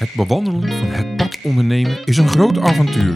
Het bewandelen van het pad ondernemen is een groot avontuur.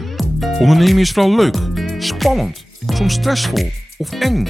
Ondernemen is vooral leuk, spannend, soms stressvol of eng.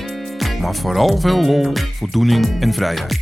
Maar vooral veel lol, voldoening en vrijheid.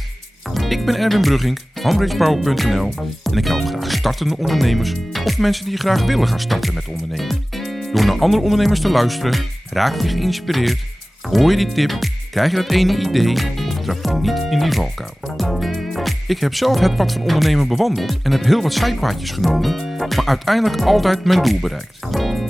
Ik ben Erwin Brugging van bridgepower.nl en ik help graag startende ondernemers of mensen die graag willen gaan starten met ondernemen. Door naar andere ondernemers te luisteren, raak je geïnspireerd, hoor je die tip, krijg je dat ene idee of trap je niet in die valkuil. Ik heb zelf het pad van ondernemen bewandeld en heb heel wat zijpaadjes genomen, maar uiteindelijk altijd mijn doel bereikt.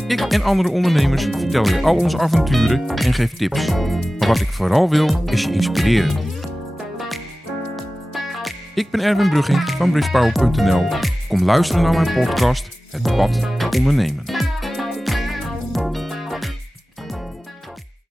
Ik en andere ondernemers vertellen je al onze avonturen en geef tips. Maar wat ik vooral wil, is je inspireren. Ik ben Erwin Brugging van bridgepower.nl. Kom luisteren naar mijn podcast Het Pad Ondernemen.